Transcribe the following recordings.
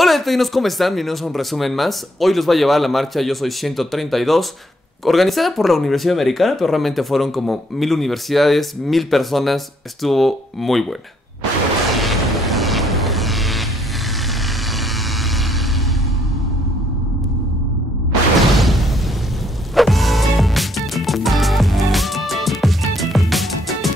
Hola Latinos, ¿cómo están? Bienvenidos a un resumen más. Hoy los va a llevar a la marcha Yo Soy 132, organizada por la Universidad Americana, pero realmente fueron como mil universidades, mil personas. Estuvo muy buena.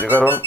Llegaron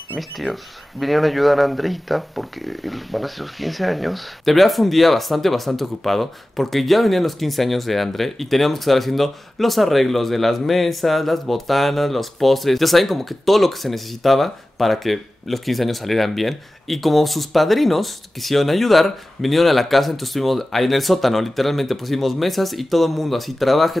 mis tíos. Vinieron a ayudar a Andreita porque van a ser sus 15 años. De verdad fue un día bastante, bastante ocupado, porque ya venían los 15 años de Andre y teníamos que estar haciendo los arreglos de las mesas, las botanas, los postres. Ya saben, como que todo lo que se necesitaba para que los 15 años salieran bien. Y como sus padrinos quisieron ayudar, vinieron a la casa, entonces estuvimos ahí en el sótano, literalmente pusimos mesas y todo el mundo así trabaje,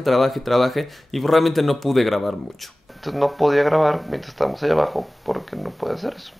trabaje, trabaje. Y realmente no pude grabar mucho. Entonces no podía grabar mientras estábamos allá abajo porque no puede hacer eso.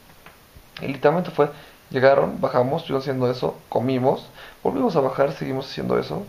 Y literalmente fue, llegaron, bajamos, estuvimos haciendo eso, comimos, volvimos a bajar, seguimos haciendo eso.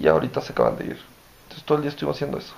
Y ahorita se acaban de ir. Entonces todo el día estuvimos haciendo eso.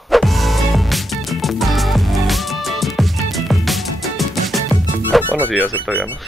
Buenos días, Epaganos.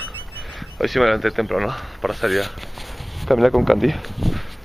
Hoy sí me levanté temprano para salir a caminar con Candy.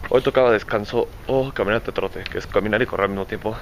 Hoy tocaba descanso o caminata trote, que es caminar y correr al mismo tiempo.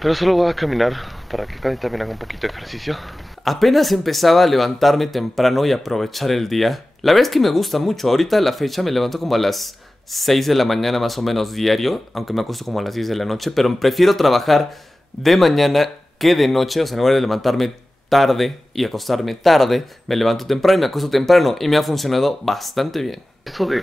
Pero solo voy a caminar para que Candy también haga un poquito de ejercicio. Apenas empezaba a levantarme temprano y aprovechar el día. La verdad es que me gusta mucho. Ahorita a la fecha me levanto como a las 6 de la mañana más o menos diario, aunque me acuesto como a las 10 de la noche, pero prefiero trabajar de mañana que de noche, o sea, en lugar de levantarme tarde y acostarme tarde, me levanto temprano y me acuesto temprano y me ha funcionado bastante bien. Esto de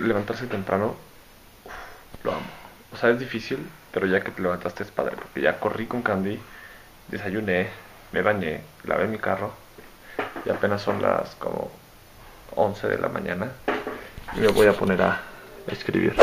levantarse temprano, uf, lo amo. O sea, es difícil, pero ya que te levantaste es padre, porque ya corrí con Candy, desayuné, me bañé, lavé mi carro y apenas son las como 11 de la mañana y me voy a poner a escribir.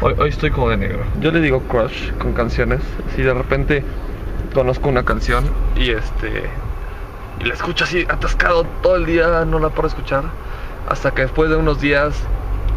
Hoy estoy como de negro. Yo le digo crush con canciones. Si de repente conozco una canción y este y la escucho así atascado todo el día, no la puedo escuchar hasta que después de unos días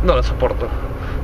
no la soporto.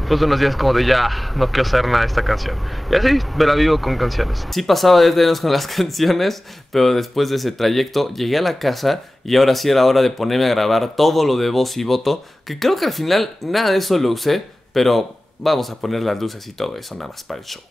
Después de unos días como de ya no quiero saber nada de esta canción. Y así me la vivo con canciones. Sí pasaba desde años con las canciones, pero después de ese trayecto llegué a la casa y ahora sí era hora de ponerme a grabar todo lo de voz y voto, que creo que al final nada de eso lo usé, pero vamos a poner las luces y todo eso nada más para el show.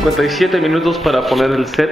57 minutos para poner el set.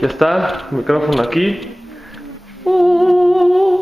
Ya está, micrófono aquí. Uh,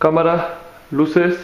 cámara, luces,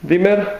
dimmer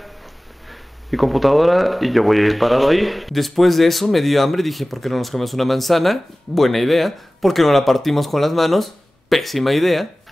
y computadora y yo voy a ir parado ahí. Después de eso me dio hambre, dije, ¿por qué no nos comemos una manzana? Buena idea. ¿Por qué no la partimos con las manos? Pésima idea.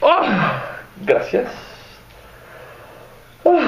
Oh, gracias. Oh.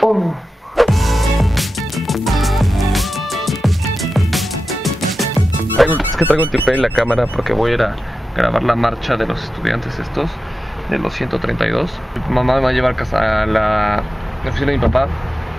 Oh. Traigo- es que traigo un tipe en la cámara porque voy a ir a grabar la marcha de los estudiantes estos, de los 132. Mi mamá me va a llevar a casa a la la oficina de mi papá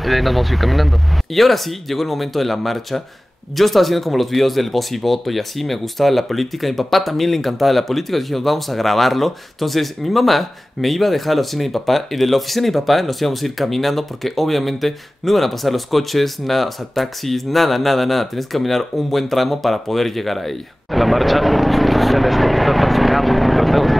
y de ahí nos vamos a ir caminando. Y ahora sí, llegó el momento de la marcha. Yo estaba haciendo como los videos del voz y voto y así, me gustaba la política. A mi papá también le encantaba la política. Dijimos, vamos a grabarlo. Entonces, mi mamá me iba a dejar a la oficina de mi papá y de la oficina de mi papá nos íbamos a ir caminando porque obviamente no iban a pasar los coches, nada, o sea, taxis, nada, nada, nada. Tienes que caminar un buen tramo para poder llegar a ella. En la marcha, ya les está tenemos que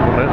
correr.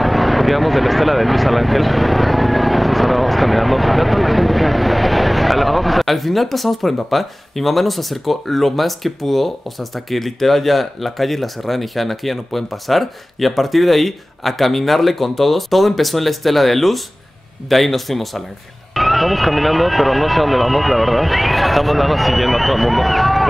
Íbamos de la estela de Luis al Ángel. Entonces ahora vamos caminando. Ya toda la gente que- a la- abajo está- Al final pasamos por mi papá, mi mamá nos acercó lo más que pudo, o sea, hasta que literal ya la calle la cerraron y dijeron, aquí ya no pueden pasar, y a partir de ahí, a caminarle con todos, todo empezó en la estela de luz, de ahí nos fuimos al ángel. Vamos caminando, pero no sé a dónde vamos, la verdad. Estamos nada más siguiendo a todo el mundo.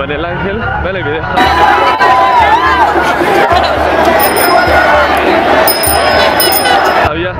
En el ángel, vean el. Había,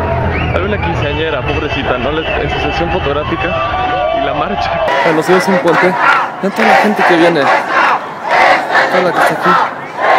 había una quinceañera, pobrecita, ¿no? En su sesión fotográfica y la marcha. Cuando se un puente, vean toda la gente que viene. está la que está aquí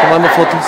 tomando fotos.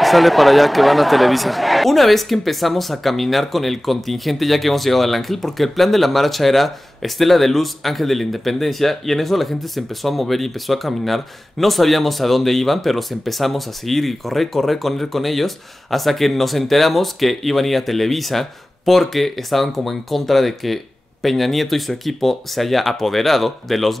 Y sale para allá que van a Televisa. Una vez que empezamos a caminar con el contingente, ya que hemos llegado al Ángel, porque el plan de la marcha era Estela de Luz, Ángel de la Independencia, y en eso la gente se empezó a mover y empezó a caminar. No sabíamos a dónde iban, pero los empezamos a seguir y correr, correr, correr con ellos, hasta que nos enteramos que iban a ir a Televisa, porque estaban como en contra de que Peña Nieto y su equipo se haya apoderado de los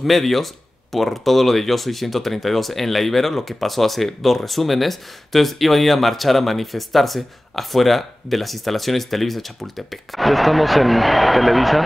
medios por todo lo de Yo Soy 132 en la Ibero, lo que pasó hace dos resúmenes. Entonces iban a ir a marchar a manifestarse afuera de las instalaciones de Televisa Chapultepec. Ya estamos en Televisa.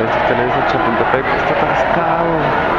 Este es Televisa Chapultepec. Está atascado.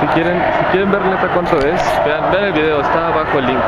Si quieren, si quieren ver neta cuánto es, vean el video, está abajo el link.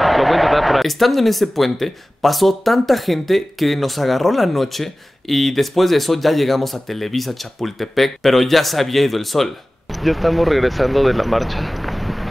Estando en ese puente, pasó tanta gente que nos agarró la noche y después de eso ya llegamos a Televisa Chapultepec, pero ya se había ido el sol. Ya estamos regresando de la marcha.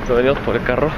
Nos venimos por el carro.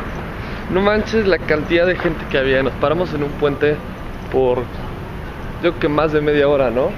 No manches la cantidad de gente que había. Nos paramos en un puente por yo creo que más de media hora, ¿no?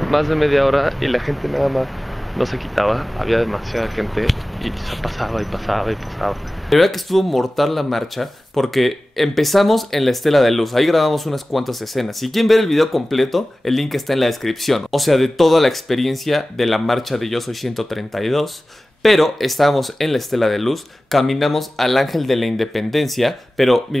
Más de media hora y la gente nada más no se quitaba. Había demasiada gente y se pasaba y pasaba y pasaba. De verdad que estuvo mortal la marcha porque empezamos en la Estela de Luz. Ahí grabamos unas cuantas escenas. Si quieren ver el video completo, el link está en la descripción. O sea, de toda la experiencia de la marcha de Yo Soy 132. Pero estábamos en la Estela de Luz, caminamos al Ángel de la Independencia, pero mi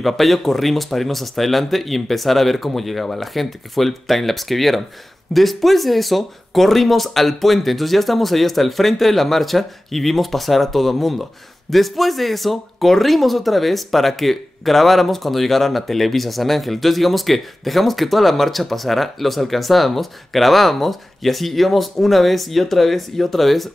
papá y yo corrimos para irnos hasta adelante y empezar a ver cómo llegaba la gente, que fue el timelapse que vieron. Después de eso, corrimos al puente, entonces ya estamos ahí hasta el frente de la marcha y vimos pasar a todo el mundo. Después de eso, corrimos otra vez para que grabáramos cuando llegaran a Televisa San Ángel. Entonces digamos que dejamos que toda la marcha pasara, los alcanzábamos, grabábamos y así íbamos una vez y otra vez y otra vez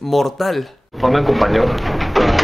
mortal. Juan me acompañó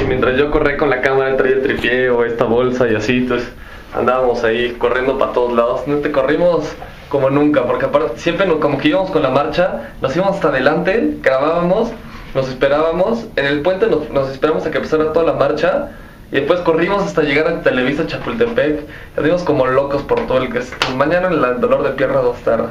y mientras yo corría con la cámara traía el tripié o esta bolsa y así, entonces andábamos ahí corriendo para todos lados. No te corrimos como nunca, porque aparte siempre como que íbamos con la marcha, nos íbamos hasta adelante, grabábamos, nos esperábamos, en el puente nos, nos esperamos a que empezara toda la marcha y después corrimos hasta llegar a Televisa Chapultepec, anduvimos como locos por todo el que es. mañana el dolor de pierna va a estar, va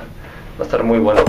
a estar muy bueno.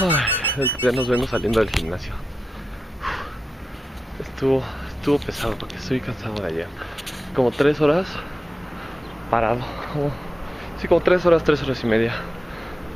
Ay, ya nos vengo saliendo del gimnasio. Estuvo, estuvo pesado porque estoy cansado de ayer. Como tres horas parado. Sí, como tres horas, tres horas y media.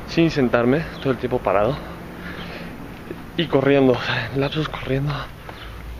Sin sentarme, todo el tiempo parado. Y corriendo, o sea, en lapsos corriendo.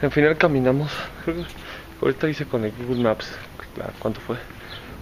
Al final caminamos. Ahorita hice con el Google Maps. ¿Cuánto fue?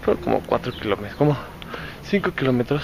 Fue como cuatro kilómetros, como cinco kilómetros.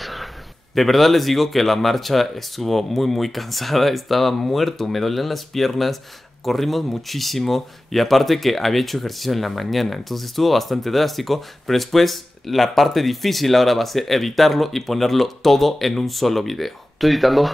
De verdad les digo que la marcha estuvo muy muy cansada, estaba muerto, me dolían las piernas, corrimos muchísimo y aparte que había hecho ejercicio en la mañana, entonces estuvo bastante drástico, pero después la parte difícil ahora va a ser editarlo y ponerlo todo en un solo video. Estoy editando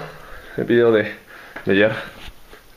el video de, de ayer.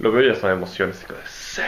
Lo veo ya son emociones. y cosas. Sí.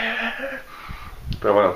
Pero bueno,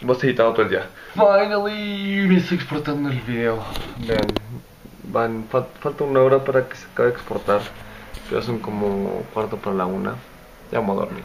hemos editado todo el día. Finally, me estoy exportando el video. Vean, van, fal- falta una hora para que se acabe de exportar. Ya son como cuarto para la una. Ya vamos a dormir.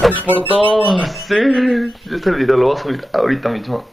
Se exportó, sí. El video, lo voy a subir ahorita mismo.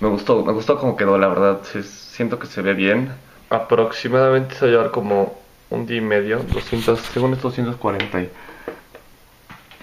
Me gustó, me gustó como quedó, la verdad. Sí, siento que se ve bien. Aproximadamente se va a llevar como un día y medio, 200, según es 240 y,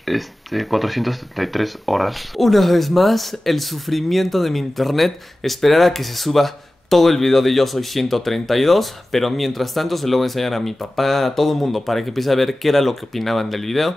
este, 473 horas. Una vez más, el sufrimiento de mi internet, esperar a que se suba todo el video de Yo Soy 132, pero mientras tanto se lo voy a enseñar a mi papá, a todo el mundo, para que empiece a ver qué era lo que opinaban del video.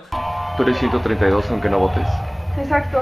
Tú eres 132 aunque no votes. Exacto.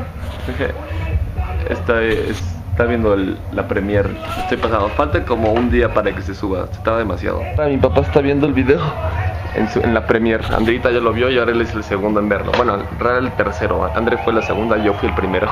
Está, está viendo el- la premier. Estoy pasado. Falta como un día para que se suba. Se tarda demasiado. Mi papá está viendo el video en, su- en la premier. Andreita ya lo vio y ahora él es el segundo en verlo. Bueno, en realidad el tercero. André fue la segunda, yo fui el primero.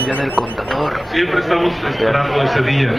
El día del contador. Siempre estamos esperando ese día.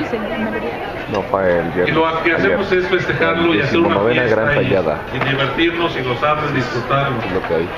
No fue el día Y lo que hacemos es festejarlo y hacer una fiesta gran y, tallada. y divertirnos y gozarnos, disfrutarlo. Es lo que hay.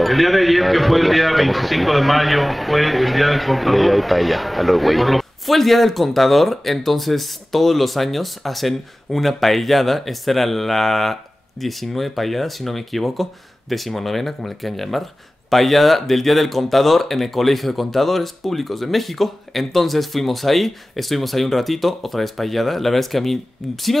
El día de ayer, que Ah, fue el día estamos 25 aquí. de mayo, fue el día del Y contador. paella. A lo güey. Por lo Fue el día del contador, entonces todos los años hacen una paellada. Esta era la 19 paellada, si no me equivoco, decimonovena, como le quieran llamar. Paellada del Día del Contador en el Colegio de Contadores Públicos de México. Entonces fuimos ahí, estuvimos ahí un ratito, otra vez paellada. La verdad es que a mí sí me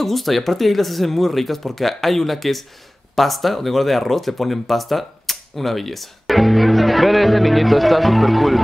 gusta y aparte ahí las hacen muy ricas porque hay una que es pasta, en lugar de arroz le ponen pasta, una belleza. Ven ese niñito, está súper cool.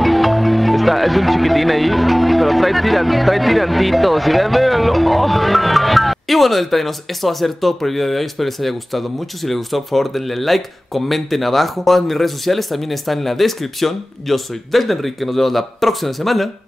Está, es un chiquitín ahí, pero trae, tiran, trae tirantitos. Y véanlo. Oh. Y bueno, Deltanos, esto va a ser todo por el video de hoy. Espero les haya gustado mucho. Si les gustó, por favor, denle like, comenten abajo. Todas mis redes sociales también están en la descripción. Yo soy Delta Enrique. Nos vemos la próxima semana.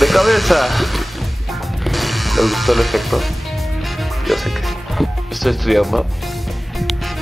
De cabeza. ¿Les gustó el efecto? Yo sé que sí. Estoy estudiando.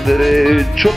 Derecho.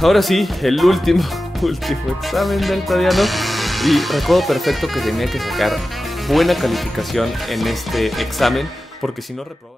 Ahora sí, el último, último examen deltadiano. Y recuerdo perfecto que tenía que sacar buena calificación en este examen. Porque si no reprobaba.